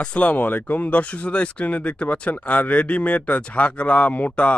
আসসালামু আলাইকুম। দর্শক শ্রোতা স্ক্রিনে দেখতে পাচ্ছেন আর রেডিমেড ঝাঁকড়া, মোটা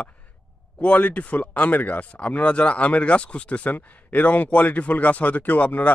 কোয়ালিটিফুল আমের গাছ। আপনারা যারা আমের গাছ খুঁজতেছেন, এরকম কোয়ালিটিফুল গাছ হয়তো কেউ আপনারা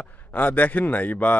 দেখেন নাই বা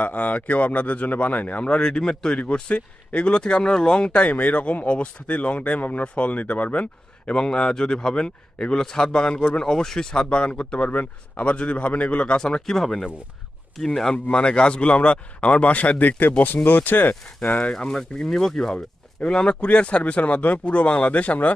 কেউ আপনাদের জন্য বানায়নি আমরা রেডিমেড তৈরি করছি। এগুলো থেকে আপনারা লং টাইম এইরকম অবস্থাতেই লং টাইম আপনার ফল নিতে পারবেন এবং যদি ভাবেন এগুলো ছাদ বাগান করবেন, অবশ্যই ছাদ বাগান করতে পারবেন। আবার যদি ভাবেন এগুলো গাছ আমরা কীভাবে নেব? কি মানে গাছগুলো আমরা আমার বাসায় দেখতে পছন্দ হচ্ছে আমরা নিব কীভাবে? এগুলো আমরা কুরিয়ার সার্ভিসের মাধ্যমে পুরো বাংলাদেশ আমরা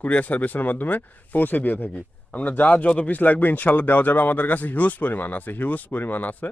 কুরিয়ার সার্ভিসের মাধ্যমে পৌঁছে দিয়ে থাকি। আমরা যা যত পিস লাগবে ইনশাল্লাহ দেওয়া যাবে। আমাদের কাছে হিউজ পরিমাণ আছে হিউজ পরিমাণ আছে।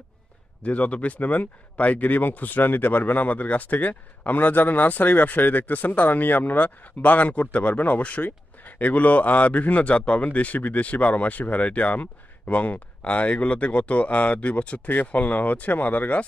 যে যত পিস নেবেন, পাইকারি এবং খুচরা নিতে পারবেন আমাদের কাছ থেকে। আপনারা যারা নার্সারি ব্যবসায়ী দেখতেছেন, তারা নিয়ে আপনারা বাগান করতে পারবেন অবশ্যই। এগুলো বিভিন্ন জাত পাবেন দেশি বিদেশি বারো মাসি ভ্যারাইটি আম। এবং এগুলোতে গত দুই বছর থেকে ফল নেওয়া হচ্ছে মাদার গাছ।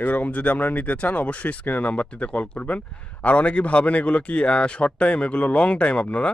এরকম যদি আপনারা নিতে চান, অবশ্যই স্ক্রিনের নাম্বারটিতে কল করবেন। আর অনেকেই ভাবেন এগুলো কি শর্ট টাইম এগুলো লং টাইম আপনারা।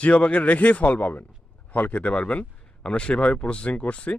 জিও ব্যাগে রেখেই ফল পাবেন, ফল খেতে পারবেন। আমরা সেভাবে প্রসেসিং করছি।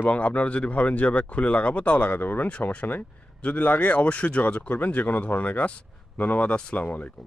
এবং আপনারা যদি ভাবেন জিও ব্যাগ খুলে লাগাবো, তাও লাগাতে পারবেন, সমস্যা নাই। যদি লাগে, অবশ্যই যোগাযোগ করবেন যে কোনো ধরনের গাছ। ধন্যবাদ, আসসালামু আলাইকুম।